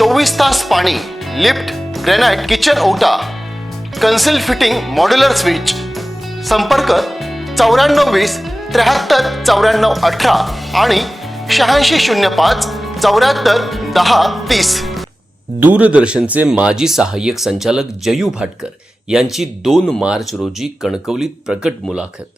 चोवीस तास पाणी लिफ्ट ग्रेनाइट किचन ओटा कन्सिल फिटिंग मॉड्युलर स्विच. संपर्क चौऱ्याण्णव वीस त्र्याहत्तर चौऱ्याण्णव अठरा आणि शहाऐंशी शून्य पाच चौऱ्याहत्तर दहा तीस. दूरदर्शनचे माजी सहाय्यक संचालक जयू भाटकर यांची दोन मार्च रोजी कणकवलीत प्रकट मुलाखत.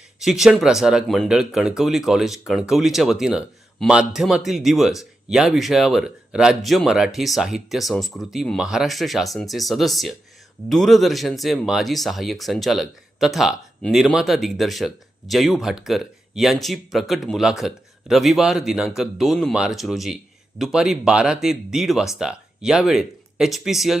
शिक्षण प्रसारक मंडळ कणकवली कॉलेज कणकवलीच्या वतीनं माध्यमातील दिवस या विषयावर राज्य मराठी साहित्य संस्कृती महाराष्ट्र शासनचे सदस्य दूरदर्शनचे माजी सहाय्यक संचालक तथा निर्माता दिग्दर्शक जयू भाटकर यांची प्रकट मुलाखत रविवार दिनांक दोन मार्च रोजी दुपारी बारा ते दीड वाजता या वेळेत एच पी सी एल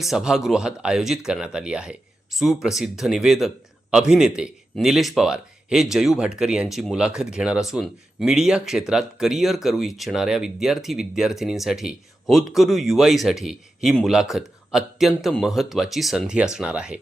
सभागृहात आयोजित करण्यात आली आहे. सुप्रसिद्ध निवेदक अभिनेते निलेश पवार हे जयू भाटकर यांची मुलाखत घेणार असून मीडिया क्षेत्रात करिअर करू इच्छिणाऱ्या विद्यार्थी विद्यार्थिनींसाठी होतकरू युवाईसाठी ही मुलाखत अत्यंत महत्त्वाची संधी असणार आहे.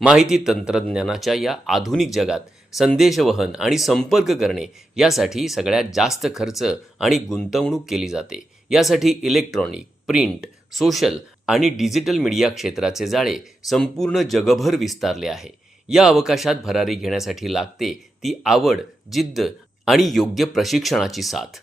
माहिती तंत्रज्ञानाच्या या आधुनिक जगात संदेशवहन आणि संपर्क करणे यासाठी सगळ्यात जास्त खर्च आणि गुंतवणूक केली जाते. यासाठी इलेक्ट्रॉनिक प्रिंट सोशल आणि डिजिटल मीडिया क्षेत्राचे जाळे संपूर्ण जगभर विस्तारले आहे. या अवकाशात भरारी घेण्यासाठी लागते ती आवड जिद्द आणि योग्य प्रशिक्षणाची साथ.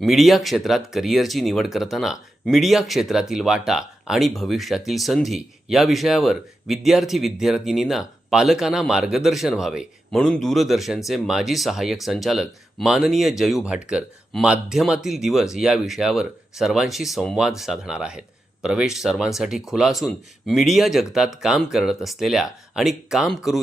मीडिया क्षेत्रात करिअरची निवड करताना मीडिया क्षेत्रातील वाटा आणि भविष्यातील संधी या विषयावर विद्यार्थी विद्यार्थिनींना पालकांना मार्गदर्शन व्हावे म्हणून दूरदर्शनचे माजी सहाय्यक संचालक माननीय जयू भाटकर माध्यमातील दिवस या विषयावर सर्वांशी संवाद साधणार आहेत. प्रवेश सर्वांसाठी खुला असून मीडिया जगतात काम करत असलेल्या आणि काम करू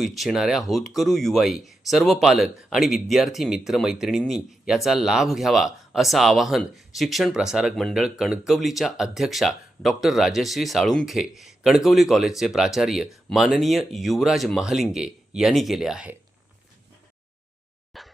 इच्छिणाऱ्या होतकरू युवाई सर्व पालक आणि विद्यार्थी मित्रमैत्रिणींनी याचा लाभ घ्यावा असं आवाहन शिक्षण प्रसारक मंडळ कणकवलीच्या अध्यक्षा डॉक्टर राजश्री साळुंखे कणकवली कॉलेजचे प्राचार्य माननीय युवराज महालिंगे यांनी केले आहे.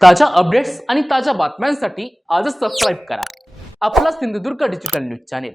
ताज्या अपडेट्स आणि ताज्या बातम्यांसाठी आजच सबस्क्राईब करा. आपला Sindhudurg digital news channel